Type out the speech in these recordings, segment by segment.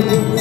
Thank you.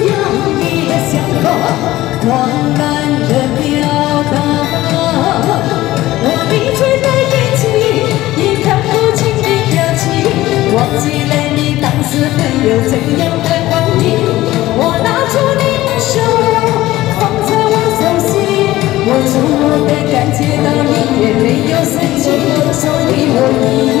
listen you, so we will leave.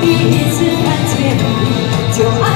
第一次看见你，就爱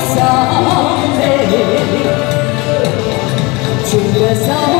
相随，情的相。